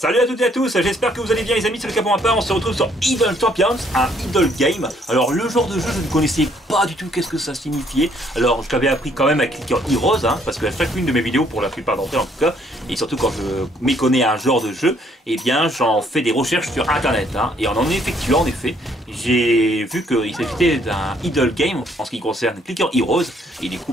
Salut à toutes et à tous, j'espère que vous allez bien les amis, c'est le Capon Part, on se retrouve sur Idle Champions, un Idle Game. Alors le genre de jeu, je ne connaissais pas du tout qu'est-ce que ça signifiait. Alors je l'avais appris quand même à cliquer Heroes, hein, parce que à chacune de mes vidéos, pour la plupart d'entre elles en tout cas, et surtout quand je méconnais un genre de jeu, eh bien j'en fais des recherches sur internet. Hein, et en en effectuant en effet, j'ai vu qu'il s'agissait d'un Idle Game en ce qui concerne Clicker Heroes, et du coup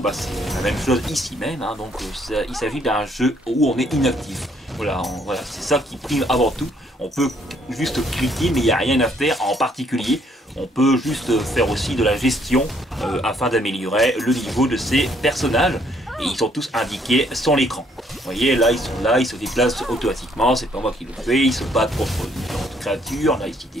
bah, c'est la même chose ici même, hein, donc euh, il s'agit d'un jeu où on est inactif. Voilà, voilà c'est ça qui prime avant tout. On peut juste cliquer, mais il n'y a rien à faire en particulier. On peut juste faire aussi de la gestion euh, afin d'améliorer le niveau de ces personnages. Et ils sont tous indiqués sur l'écran. Vous voyez, là, ils sont là, ils se déplacent automatiquement. C'est pas moi qui le fais. Ils se battent contre différentes créatures. Là, ici, des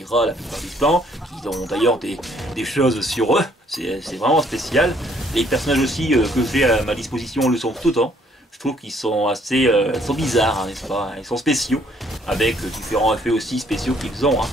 la plupart du temps. Qui ont d'ailleurs des, choses sur eux. C'est vraiment spécial. Les personnages aussi euh, que j'ai à ma disposition le sont tout temps je trouve qu'ils sont assez euh, sont bizarres, hein, pas Ils sont spéciaux, avec différents effets aussi spéciaux qu'ils ont. Hein.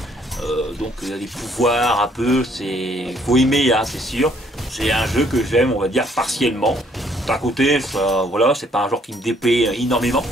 Euh, donc des pouvoirs un peu, c'est faut aimer, hein, c'est sûr. C'est un jeu que j'aime, on va dire partiellement. D'un côté, voilà, c'est pas un genre qui me déplaît énormément,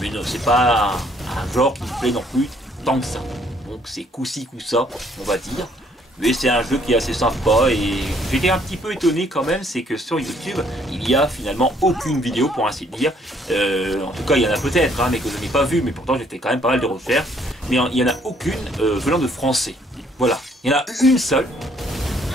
mais c'est pas un, genre qui me plaît non plus tant que ça. Donc c'est coup-ci, coup-ça, on va dire. Mais c'est un jeu qui est assez sympa et j'étais un petit peu étonné quand même, c'est que sur YouTube, il y a finalement aucune vidéo pour ainsi dire. Euh, en tout cas, il y en a peut-être, hein, mais que je n'ai pas vu, mais pourtant j'ai fait quand même pas mal de recherches. Mais il n'y en a aucune euh, venant de français. Voilà, il y en a une seule,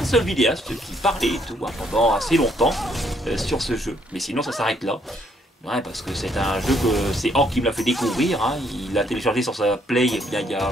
un seul vidéaste qui parlait et tout pendant assez longtemps euh, sur ce jeu. Mais sinon, ça s'arrête là. Ouais, parce que c'est un jeu que c'est Or qui me l'a fait découvrir. Hein. Il l'a téléchargé sur sa Play eh bien, il y a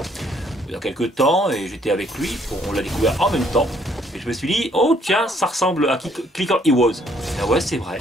a quelques temps et j'étais avec lui, pour, on l'a découvert en même temps. Et je me suis dit, oh tiens, ça ressemble à Clicker Heroes. Ah ouais, c'est vrai.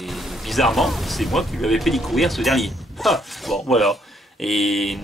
Et bizarrement, c'est moi qui lui avais fait découvrir ce dernier. Ah, bon, voilà. Et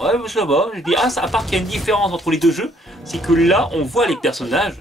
Ouais, ça va. Je dis, ah, à part qu'il y a une différence entre les deux jeux, c'est que là, on voit les personnages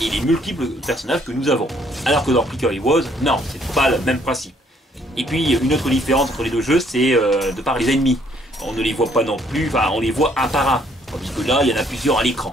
et les multiples personnages que nous avons. Alors que dans Clicker Heroes, non, c'est pas le même principe. Et puis, une autre différence entre les deux jeux, c'est euh, de par les ennemis on ne les voit pas non plus, enfin on les voit un par un. Tandis que là, il y en a plusieurs à l'écran.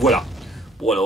Voilà. Voilà,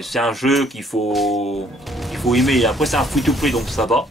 c'est un jeu qu'il faut, qu'il faut aimer. Après, c'est un free-to-play, donc ça va.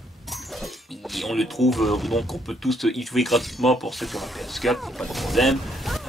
On le trouve, euh, donc on peut tous y jouer gratuitement pour ceux qui ont un PS4, pas de problème.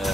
Euh,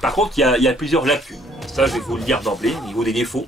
par contre, il y, a, plusieurs lacunes. Ça, je vais vous le dire d'emblée, au niveau des défauts.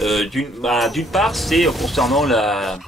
Euh, bah, d'une part, c'est concernant la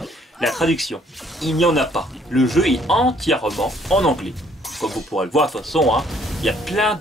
traduction. Il n'y en a pas. Le jeu est entièrement en anglais comme vous pourrez le voir de toute façon, hein, il y a plein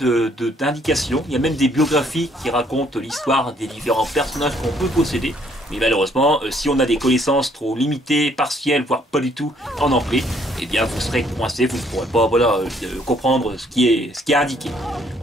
d'indications, de, il y a même des biographies qui racontent l'histoire des différents personnages qu'on peut posséder. Mais malheureusement, euh, si on a des connaissances trop limitées, partielles, voire pas du tout en anglais, eh bien vous serez coincé, vous ne pourrez pas voilà, euh, comprendre ce qui, est, ce qui est indiqué.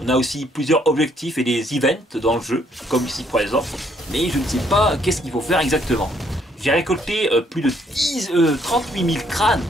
On a aussi plusieurs objectifs et des events dans le jeu, comme ici exemple, mais je ne sais pas qu'est-ce qu'il faut faire exactement. J'ai récolté euh, plus de 10, 38 000 crânes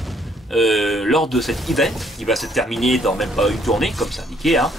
euh, lors de cet event qui va se terminer dans même pas une journée comme c'est indiqué hein,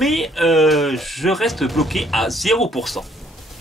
mais euh, je reste bloqué à 0%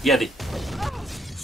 regardez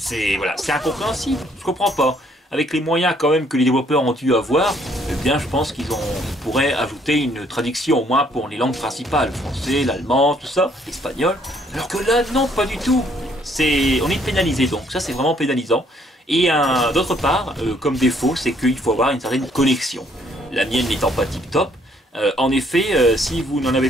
c'est voilà c'est incompréhensible. Je comprends pas. Avec les moyens quand même que les développeurs ont dû avoir eh bien je pense qu'ils ont pourraient ajouter une traduction au moins pour les langues principales français l'allemand tout ça l'espagnol. Alors que là non pas du tout. C'est on est pénalisé donc. Ça c'est vraiment pénalisant et d'autre part, euh, comme défaut, c'est qu'il faut avoir une certaine connexion. La mienne n'étant pas tip top. Euh, en effet, euh, si vous n'en avez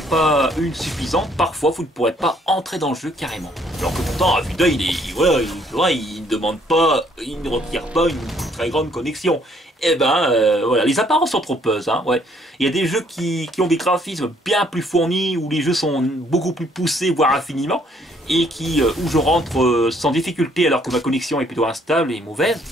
pas une suffisante, parfois vous ne pourrez pas entrer dans le jeu carrément. Alors que pourtant, à vue d'œil, il, voilà, il, demande pas, il ne requiert pas une très grande connexion. Et eh ben voilà, les apparences sont trompeuses. Hein, ouais. Il y a des jeux qui, ont des graphismes bien plus fournis, où les jeux sont beaucoup plus poussés, voire infiniment et qui, euh, où je rentre euh, sans difficulté alors que ma connexion est plutôt instable et mauvaise,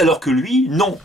alors que lui, non.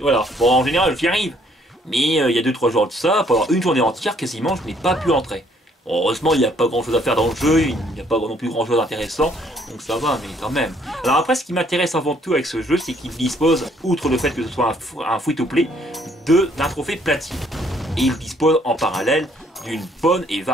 Voilà, bon en général j'y arrive, mais euh, il y a 2-3 jours de ça, pendant une journée entière quasiment, je n'ai pas pu entrer. heureusement, il n'y a pas grand chose à faire dans le jeu, il n'y a pas non plus grand chose d'intéressant, donc ça va, mais quand même. Alors après, ce qui m'intéresse avant tout avec ce jeu, c'est qu'il dispose, outre le fait que ce soit un, free-to-play, d'un trophée platine. Et il dispose en parallèle d'une bonne et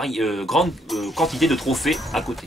grande quantité de trophées à côté.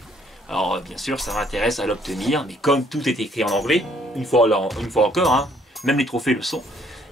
Alors bien sûr, ça m'intéresse à l'obtenir, mais comme tout est écrit en anglais, une fois, encore, hein, même les trophées le sont,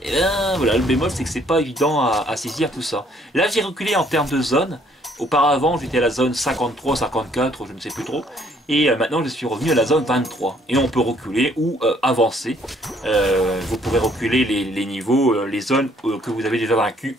et eh bien voilà, le bémol c'est que c'est pas évident à, saisir tout ça. Là j'ai reculé en termes de zone, auparavant j'étais à la zone 53, 54, je ne sais plus trop, Et euh, maintenant, je suis revenu à la zone 23. Et on peut reculer ou euh, avancer. Euh, vous pourrez reculer les, niveaux, les zones que vous avez déjà vaincues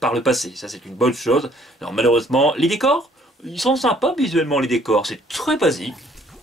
par le passé. Ça, c'est une bonne chose. Alors, malheureusement, les décors, ils sont sympas visuellement, les décors. C'est très basique.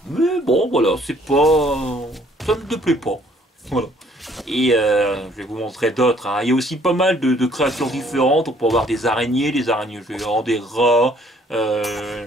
Mais bon, voilà, c'est pas... Ça ne me plaît pas. Voilà. Et je vais vous montrer d'autres. Hein. Il y a aussi pas mal de, créatures différentes. On peut avoir des araignées, des araignées géants, des rats, euh,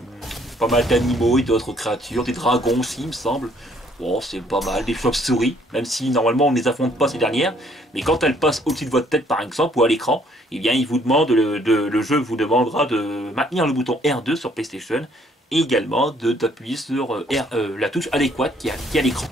pas mal d'animaux et d'autres créatures, des dragons aussi, il me semble. Bon, c'est pas mal, des chauves-souris, même si normalement on ne les affronte pas ces dernières, mais quand elles passent au-dessus de votre tête par exemple ou à l'écran, eh bien il vous demande le, jeu vous demandera de maintenir le bouton R2 sur PlayStation et également d'appuyer sur euh, euh, la touche adéquate qui est à l'écran.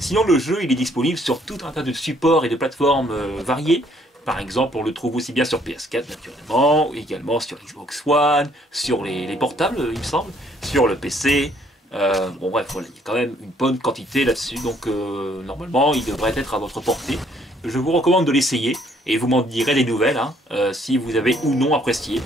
Sinon le jeu il est disponible sur tout un tas de supports et de plateformes variés, par exemple, on le trouve aussi bien sur PS4 naturellement, également sur Xbox One, sur les, portables, il me semble, sur le PC. Euh, bon bref, il y a quand même une bonne quantité là-dessus, donc euh, normalement il devrait être à votre portée. Je vous recommande de l'essayer et vous m'en direz des nouvelles hein, euh, si vous avez ou non apprécié.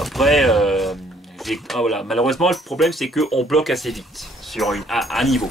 Après, ah, voilà, malheureusement le problème c'est qu'on bloque assez vite sur un niveau.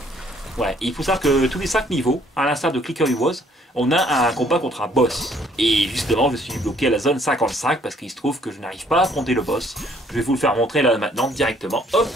Ouais, il faut savoir que tous les 5 niveaux, à l'instar de Clicker Was, on a un combat contre un boss. Et justement, je suis bloqué à la zone 55 parce qu'il se trouve que je n'arrive pas à affronter le boss. Je vais vous le faire montrer là maintenant directement. Hop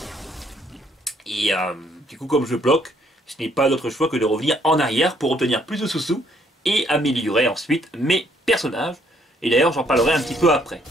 Et euh, du coup, comme je bloque, je n'ai pas d'autre choix que de revenir en arrière pour obtenir plus de sous-sous et améliorer ensuite mes personnages. Et d'ailleurs, j'en parlerai un petit peu après.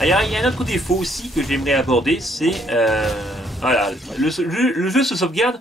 Alors, il y a un autre défaut aussi que j'aimerais aborder, c'est... Euh, voilà, le, jeu se sauvegarde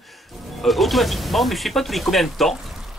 euh, automatiquement, mais je sais pas tous les combien de temps.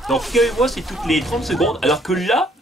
Donc moi c'est toutes les 30 secondes, alors que là,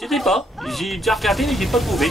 c'était pas. J'ai déjà regardé mais j'ai pas trouvé.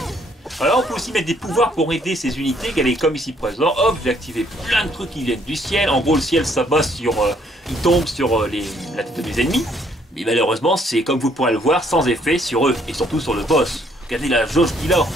Alors on peut aussi mettre des pouvoirs pour aider ces unités, qu'elle est comme ici présent. Hop, j'ai activé plein de trucs qui viennent du ciel. En gros le ciel s'abat sur... Euh, il tombe sur euh, les, la tête de mes ennemis. Mais malheureusement c'est comme vous pourrez le voir sans effet sur eux et surtout sur le boss. Regardez la jauge qu'il a.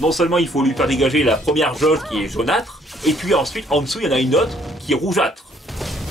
Non seulement il faut lui faire dégager la première jauge qui est jaunâtre, et puis ensuite en dessous il y en a une autre qui est rougeâtre.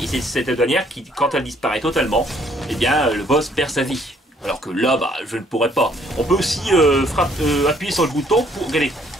Et c'est cette dernière qui, quand elle disparaît totalement, eh bien, le boss perd sa vie. Alors que là, bah, je ne pourrais pas. On peut aussi euh, euh, appuyer sur le bouton pour,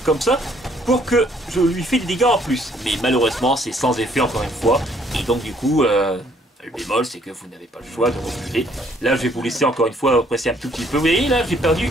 comme ça, pour que je lui fais des dégâts en plus. Mais malheureusement, c'est sans effet encore une fois. Et donc, du coup, euh, le bémol, c'est que vous n'avez pas le choix de reculer. Là, je vais vous laisser encore une fois apprécier un tout petit peu. Vous voyez, là, j'ai perdu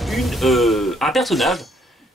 un personnage.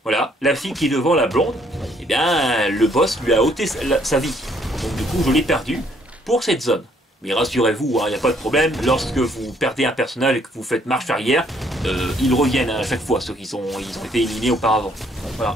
Voilà, la fille qui est devant la blonde, eh bien, le boss lui a ôté sa vie. Donc, du coup, je l'ai perdu pour cette zone. Mais rassurez-vous, il hein, n'y a pas de problème, lorsque vous perdez un personnage et que vous faites marche arrière, euh, ils reviennent à chaque fois, ceux qui sont, ils ont été éliminés auparavant.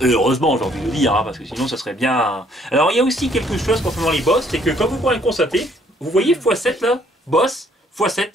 heureusement, j'ai envie de le dire, hein, parce que sinon ça serait bien... Alors il y a aussi quelque chose concernant les boss, c'est que comme vous pourrez le constater, vous voyez x7 là, boss, x7,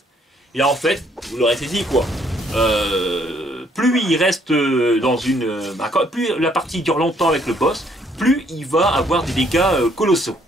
et là en fait, vous l'aurez saisi quoi. Euh, plus il reste euh, dans une... Bah, plus la partie dure longtemps avec le boss, plus il va avoir des dégâts colossaux.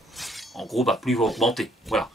En gros, bah, plus il va augmenter. Voilà.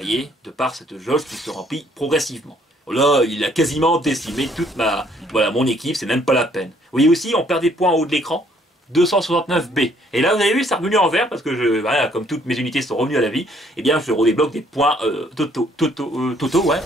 Voyez, de par cette jauge qui se remplit progressivement. Là, il a quasiment décimé toute ma, voilà, mon équipe, c'est même pas la peine. Vous voyez aussi, on perd des points en haut de l'écran. 269B. Et là, vous avez vu, c'est revenu en vert parce que, je, voilà, comme toutes mes unités sont revenues à la vie, eh bien, je redébloque des points euh, toto, toto, euh, toto, ouais.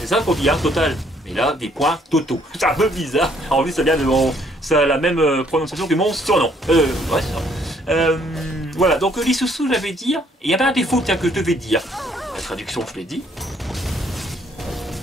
C'est ça qu'on dit, hein, total. Mais là, des points toto. C'est un peu bizarre. En plus, ça vient de ça a la même euh, prononciation que mon surnom. Euh, ouais, c'est ça. Euh, voilà, donc les sous-sous, j'avais dire, il y avait un défaut tiens, que je devais dire. La traduction, je l'ai dit.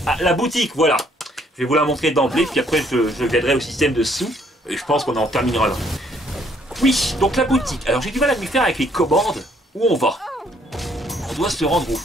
Ah, la boutique, voilà. Je vais vous la montrer d'emblée, puis après je, viendrai au système de sous, et je pense qu'on en terminera là. Oui, donc la boutique. Alors j'ai du mal à m'y faire avec les commandes. Où on va? On doit se rendre où?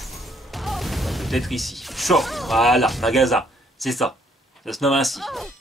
Peut-être ici. Shop, voilà, magasin. C'est ça. Ça se nomme ainsi.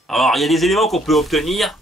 Alors il y a des éléments qu'on peut obtenir,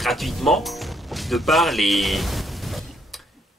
gratuitement, de par les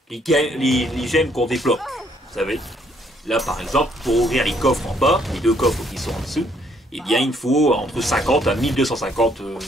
les, gemmes qu'on débloque. Vous savez Là, par exemple, pour ouvrir les coffres en bas, les deux coffres qui sont en dessous, eh bien, il faut entre 50 à 1250... Euh,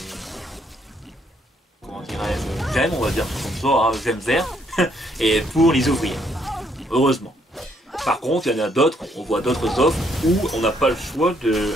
comment dirais-je Gemmes, on va dire comme ça, hein, gemmes vertes, et pour les ouvrir. Heureusement. Par contre, il y en a d'autres, on voit d'autres offres où on n'a pas le choix de...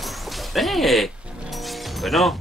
Eh Ben non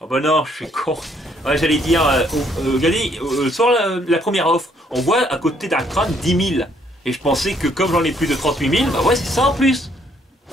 Oh ben non, je suis con. Ouais, j'allais dire, euh, euh, regardez, euh, sur la, première offre, on voit à côté d'un crâne 10 000. Et je pensais que comme j'en ai plus de 38 000, bah ouais, c'est ça en plus.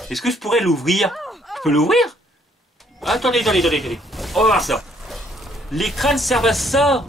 Est-ce que je pourrais l'ouvrir? Je peux l'ouvrir? Attendez, attendez, attendez, attendez. On va voir ça. Les crânes servent à ça.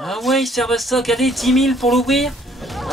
Ah ouais, ils servent à ça. Regardez, 10 000 pour l'ouvrir.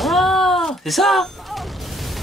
Ah C'est ça?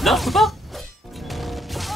Non, je peux pas?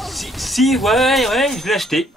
Si, si, ouais, ouais, je l'ai acheté.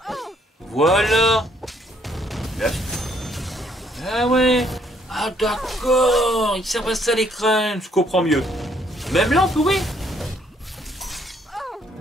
Voilà. Ah ouais. Ah d'accord, il servent à ça les crânes, je comprends mieux. Même là, on pourrait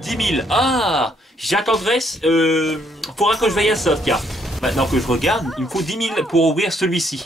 10 000. Ah J'attendrai... Euh, faudra que je veille à ça, tiens. Maintenant que je regarde, il me faut 10 000 pour ouvrir celui-ci.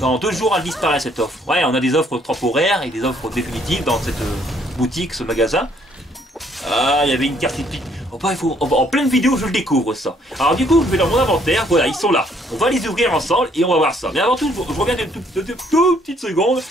Dans deux jours, elle disparaît cette offre. Ouais, on a des offres temporaires et des offres définitives dans cette euh, boutique, ce magasin. Ah, il y avait une carte épique. Oh, bah, il faut, en pleine vidéo, je le découvre ça. Alors du coup, je vais dans mon inventaire. Voilà, ils sont là. On va les ouvrir ensemble et on va voir ça. Mais avant tout, je, reviens de toute, petite seconde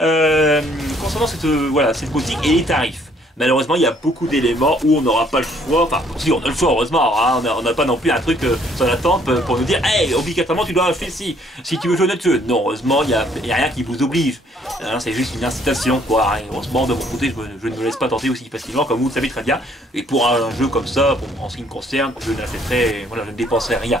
concernant cette, euh, voilà, cette boutique et les tarifs. Malheureusement, il y a beaucoup d'éléments où on n'aura pas le choix. Enfin, si, on a le choix, heureusement. Hein, on n'a pas non plus un truc euh, sur la tempe pour nous dire Hey, obligatoirement, tu dois acheter ci. Si tu veux jouer notre jeu. Non, heureusement, il n'y a, rien qui vous oblige. Hein, c'est juste une incitation, quoi. Heureusement, de mon côté, je, ne me laisse pas tenter aussi facilement, comme vous le savez très bien. Et pour un jeu comme ça, en ce qui me concerne, je n'achèterai, voilà, je ne dépenserai rien.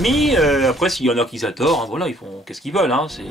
Mais euh, après, s'il y en a qui s'adorent, hein, voilà, ils font qu'est-ce qu'ils veulent. Hein, c'est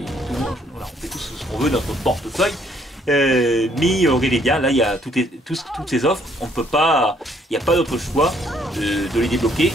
voilà, on fait tout ce qu'on veut notre portefeuille. Euh, mais regardez bien, là il y a toutes, ces offres, on ne peut pas, il n'y a pas d'autre choix de, les débloquer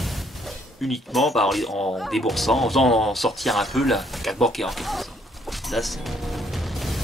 uniquement par, en déboursant, en faisant sortir un peu la carte bancaire en quelque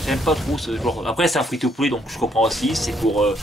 j'aime pas trop ce genre. Après c'est un free to play donc je comprends aussi, c'est pour, euh,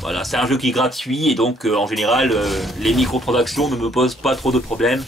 voilà, c'est un jeu qui est gratuit et donc euh, en général les microtransactions ne me posent pas trop de problèmes.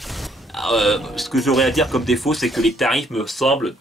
ce que j'aurais à dire comme défaut, c'est que les tarifs me semblent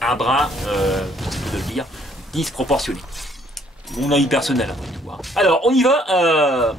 un bras, de le dire, disproportionné. Mon avis personnel après tout. Hein. Alors, on y va euh,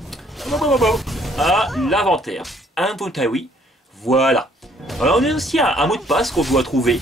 à l'inventaire. Inventory. Voilà. Alors, on a aussi un, mot de passe qu'on doit trouver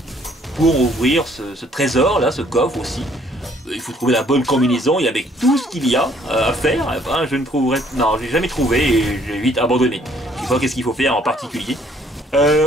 pour ouvrir ce, trésor là, ce coffre aussi. Euh, il faut trouver la bonne combinaison et avec tout ce qu'il y a euh, à faire, eh ben, je ne trouverai. Non, j'ai jamais trouvé et j'ai vite abandonné. Je pas qu'est-ce qu'il faut faire en particulier.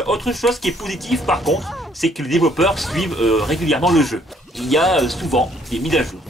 autre chose qui est positive par contre, c'est que les développeurs suivent régulièrement le jeu il y a euh, souvent des mises à jour.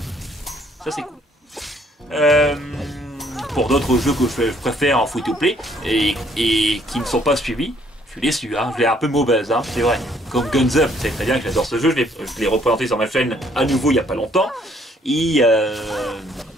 Ça c'est cool. Euh, pour d'autres jeux que je préfère en free-to-play et, qui ne sont pas suivis, je suis déçu, hein. je l'ai un peu mauvaise, hein, c'est vrai. Comme Guns Up, c'est très bien que j'adore ce jeu, je l'ai représenté sur ma chaîne à nouveau il n'y a pas longtemps. Euh,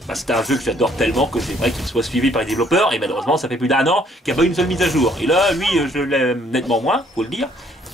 bah, c'est un jeu que j'adore tellement que j'aimerais qu'il soit suivi par les développeurs. Et malheureusement, ça fait plus d'un an qu'il n'y a pas une seule mise à jour. Et là, lui, je l'aime nettement moins, faut le dire.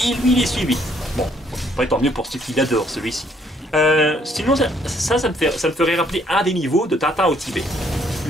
Et lui, il est suivi. Bon, pas tant mieux pour ceux qui l'adorent, celui-ci. Euh, sinon, ça, ça, me fait, ça me ferait rappeler un des niveaux de Tintin au Tibet.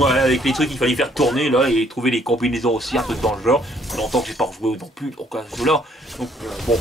Avec les trucs qu'il fallait faire tourner là et trouver les combinaisons aussi un peu dans le genre. Longtemps que j'ai pas rejoué non plus donc à ce là Donc euh, bon,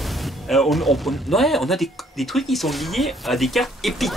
euh, on, ouais, on a des, trucs qui sont liés à des cartes épiques.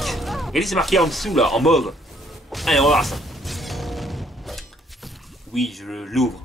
Regardez, c'est marqué en dessous là, en mauve. Allez, on va voir ça. Oui, je l'ouvre.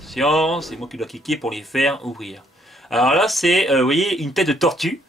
Attention, c'est moi qui dois cliquer pour les faire ouvrir. Alors là, c'est, vous voyez, une tête de tortue.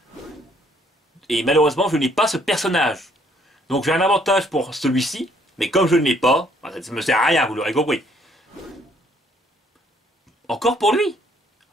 Et malheureusement, je n'ai pas ce personnage. Donc j'ai un avantage pour celui-ci, mais comme je ne l'ai pas, bah, ça ne me sert à rien, vous l'aurez compris. Encore pour lui?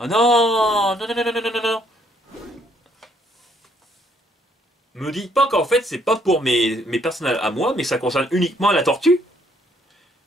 Oh non Non, non, non, non, non, non, non Me dites pas qu'en fait, c'est pas pour mes, mes personnages à moi, mais ça concerne uniquement la tortue.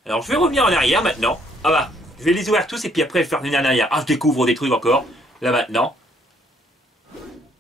Alors je vais revenir en arrière maintenant. Ah bah, je vais les ouvrir tous et puis après je vais faire une en arrière. Ah, je découvre des trucs encore. Là maintenant.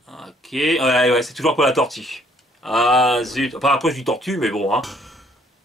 Ok, ouais, ouais, c'est toujours pour la tortue. Ah, zut. Enfin, après, je dis tortue, mais bon, hein.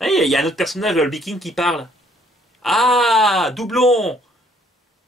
Il y a un autre personnage, le Viking, qui parle. Ah, doublon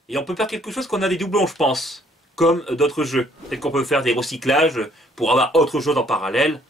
Et on peut faire quelque chose qu'on a des doublons, je pense. Comme d'autres jeux. Peut-être qu'on peut faire des recyclages pour avoir autre chose en parallèle.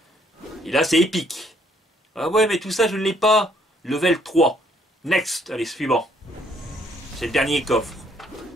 Et là, c'est épique. Ah ouais, mais tout ça, je ne l'ai pas. Level 3. Next. Allez, suivant. C'est le dernier coffre.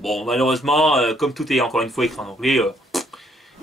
Bon, malheureusement, euh, comme tout est encore une fois écrit en anglais, euh,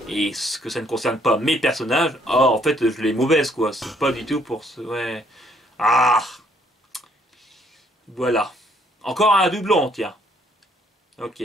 et ce que ça ne concerne pas mes personnages, ah, en fait, je l'ai mauvaise, quoi. C'est pas du tout pour ce... Ouais. Ah Voilà. Encore un doublon, tiens. Ok.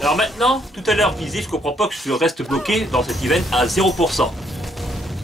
Alors maintenant, tout à l'heure, visé, je comprends pas que je reste bloqué dans cet event à 0%.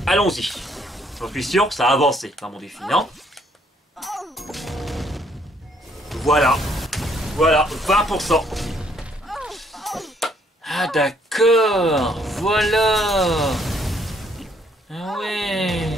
Allons-y. J'en suis sûr, ça a avancé dans mon défi, non? Voilà. Voilà, 20%. Ah d'accord, voilà. Ah ouais.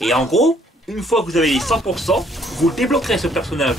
Et en gros, une fois que vous avez les 100%, vous débloquerez ce personnage.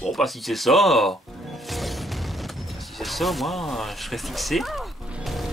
Bon, pas si c'est ça. Si c'est ça, moi, je serais fixé.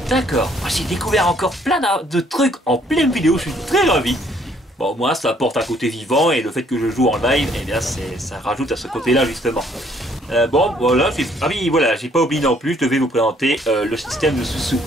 D'accord, j'ai découvert encore plein de trucs en pleine vidéo, je suis très ravi. Bon, moi, ça apporte un côté vivant et le fait que je joue en live, eh bien, ça rajoute à ce côté-là, justement. Euh, bon, voilà, ah oui, voilà, j'ai pas oublié non plus, je devais vous présenter euh, le système de sous-sous.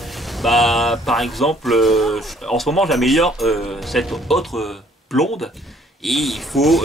Bah, par exemple, euh, en ce moment, j'améliore cette autre blonde. Et il faut,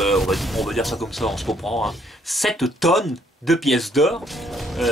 on va, dire, ça comme ça, on se comprend, 7 hein, tonnes de pièces d'or.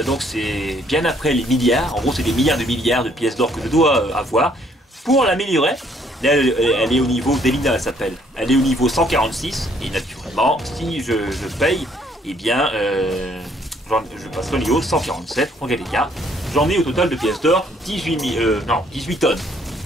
donc c'est bien après les milliards, en gros c'est des milliards de milliards de pièces d'or que je dois avoir. Pour l'améliorer elle, est au niveau, Delina elle s'appelle, elle est au niveau 146, et naturellement, si je, paye, eh bien, euh, je passe au niveau 147, regardez bien, j'en ai au total de pièces d'or 18, euh, non, 18 tonnes.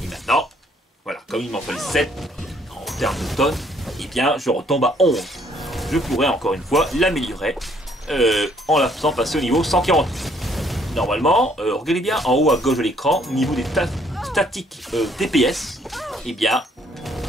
Et maintenant, voilà, comme il m'en fallait 7 en termes de tonnes, eh bien, je retombe à 11. Je pourrais encore une fois l'améliorer euh, en la faisant passer au niveau 148. Normalement, regardez bien en haut à gauche de l'écran, au niveau des statiques DPS, eh bien,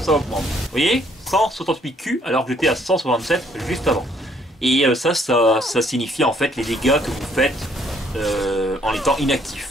ça augmente. Vous voyez 168Q alors que j'étais à 167 juste avant. Et euh, ça, ça, signifie en fait les dégâts que vous faites euh, en étant inactif.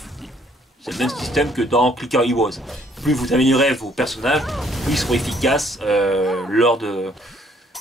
C'est le même système que dans Clicker Heroes. Plus vous améliorez vos personnages, plus ils seront efficaces euh, lors de...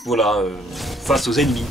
Voilà, face aux ennemis.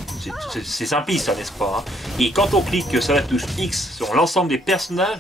C'est simpliste, ça, n'est-ce pas hein? Et quand on clique sur la touche X sur l'ensemble des personnages,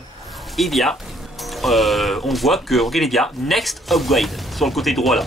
eh bien, euh, on voit que, regardez bien, Next Upgrade, sur le côté droit là.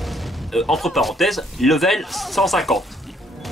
Euh, entre parenthèses, level 150.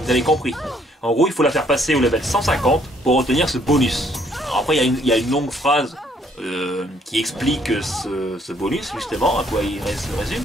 Vous avez compris. En gros, il faut la faire passer au level 150 pour obtenir ce bonus. Après, il y, a une longue phrase euh, qui explique ce, bonus, justement, à quoi il se résume.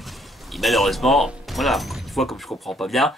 Et malheureusement, voilà, une fois, comme je comprends pas bien.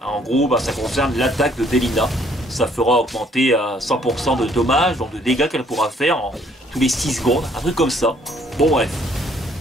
En gros, bah, ça concerne l'attaque de Delina. Ça fera augmenter à 100% de dommages, donc de dégâts qu'elle pourra faire en, les 6 secondes, un truc comme ça. Bon bref.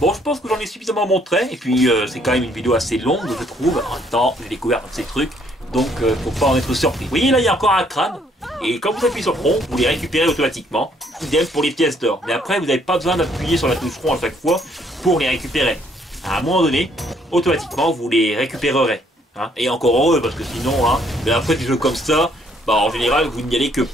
Bon, je pense que j'en ai suffisamment montré, et puis euh, c'est quand même une vidéo assez longue, je trouve. En temps, j'ai découvert tous ces trucs, donc euh, faut pas en être surpris. Vous voyez, là, il y a encore un crâne, et quand vous appuyez sur rond, vous les récupérez automatiquement. Idem pour les pièces d'or. Mais après, vous n'avez pas besoin d'appuyer sur la touche rond à chaque fois pour les récupérer. À un moment donné, automatiquement, vous les récupérerez. Hein. Et encore heureux, parce que sinon, hein, mais après des jeux comme ça, bah, en général, vous n'y allez que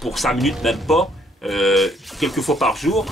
pour 5 minutes, même pas. Euh, quelques fois par jour,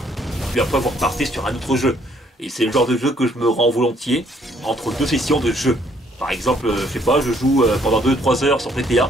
puis après vous repartez sur un autre jeu. Et c'est le genre de jeu que je me rends volontiers entre deux sessions de jeu. Par exemple, euh, je sais pas, je joue euh, pendant 2-3 heures sur PTA,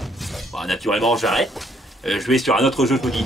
bah, naturellement j'arrête. Je vais sur un autre jeu, je me dis,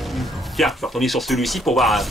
tiens, je vais retourner sur celui-ci pour voir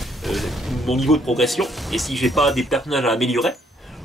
mon niveau de progression. Et si j'ai pas des personnages à améliorer,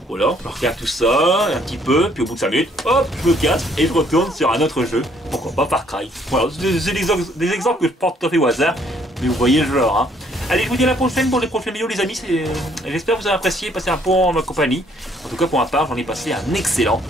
voilà, je regarde tout ça un petit peu, puis au bout de 5 minutes, hop, je me casse et je retourne sur un autre jeu. Pourquoi pas Far Cry Voilà, c'est des, exemples que je porte tout à fait au hasard, mais vous voyez le genre. Hein. Allez, je vous dis à la prochaine pour les prochaines vidéos, les amis. Euh, j'espère que vous avez apprécié passer un pont en ma compagnie. En tout cas, pour ma part, j'en ai passé un excellent.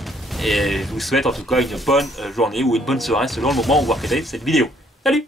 Et je vous souhaite en tout cas une bonne euh, journée ou une bonne soirée selon le moment où vous regardez cette vidéo. Salut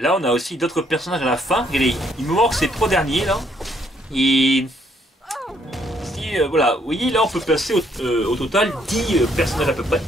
Là, on a aussi d'autres personnages à la fin. Regardez, il me manque ces trois derniers, là. Et... Euh, voilà, vous voyez, là, on peut placer au, euh, total 10 euh, personnages à peu près.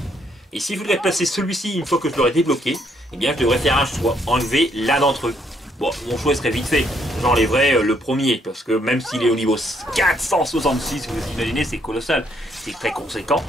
Et si je voudrais placer celui-ci une fois que je l'aurai débloqué, eh bien, je devrais faire un choix. Enlever l'un d'entre eux. Bon, mon choix serait vite fait. J'enlèverais le premier, parce que même s'il est au niveau 466, vous imaginez, c'est colossal. C'est très conséquent.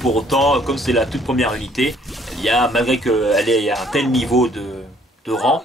Pour autant, comme c'est la toute première unité, il y a, malgré qu'elle ait un tel niveau de de rang,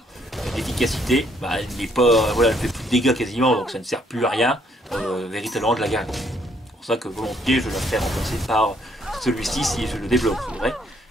d'efficacité, bah, elle n'est pas, voilà, elle fait plus de dégâts quasiment, donc ça ne sert plus à rien euh, véritablement de la gagne. C'est pour ça que volontiers je la fais remplacer par celui-ci si je le développe.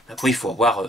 Après il faut avoir euh,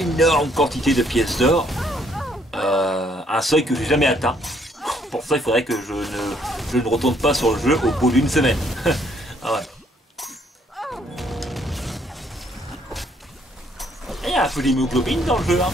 une énorme quantité de pièces d'or, euh, un seuil que j'ai jamais atteint. Pour ça il faudrait que je ne, je ne retourne pas sur le jeu au bout d'une semaine. ah. Un peu d'hémoglobine dans le jeu. Hein.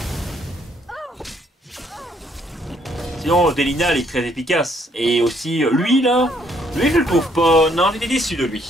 Sinon, Delina, est très efficace. Et aussi, euh, lui, là, lui, je le trouve pas... Non, j'étais déçu de lui.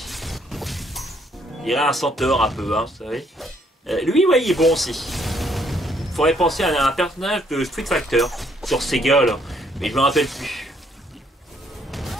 Il a un senteur un peu, hein, vous savez. Euh, lui, ouais, il est bon aussi. Faudrait penser à un personnage de Street Fighter sur Sega, là. Mais je me rappelle plus.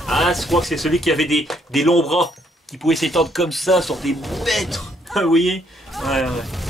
Ah, je crois que c'est celui qui avait des, des longs bras, qui pouvait s'étendre comme ça sur des mètres. Vous voyez? Ouais, ouais.